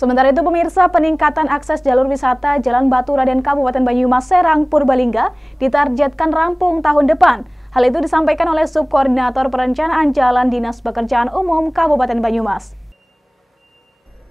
Sementara itu pemirsa peningkatan akses jalur wisata Jalan Batu Raden Kabupaten Banyumas Serang Purbalingga ditargetkan rampung tahun depan. Hal itu disampaikan oleh Subkoordinator Perencanaan Jalan Dinas Pekerjaan Umum Kabupaten Banyumas.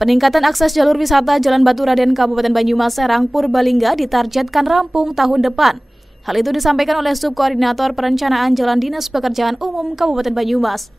Peningkatan akses jalur wisata Jalan Batu Raden Kabupaten Banyumas Serang Purbalingga ditargetkan rampung tahun depan. Hal itu disampaikan oleh Subkoordinator Perencanaan Jalan Dinas Pekerjaan Umum Kabupaten Banyumas.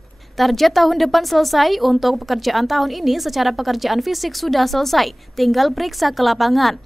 Target tahun depan selesai untuk pekerjaan tahun ini secara pekerjaan fisik sudah selesai, tinggal periksa ke lapangan.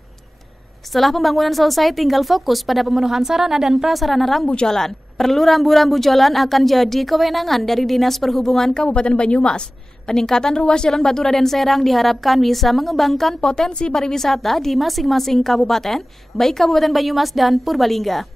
Setelah pembangunan selesai, tinggal fokus pada pemenuhan sarana dan prasarana rambu jalan. Perlu rambu-rambu jalan akan jadi kewenangan dari Dinas Perhubungan Kabupaten Banyumas. Peningkatan ruas Jalan Batu Raden Serang diharapkan bisa mengembangkan potensi pariwisata di masing-masing kabupaten, baik Kabupaten Banyumas dan Purbalingga.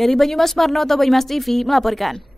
Dari Banyumas Marnoto Banyumas TV melaporkan.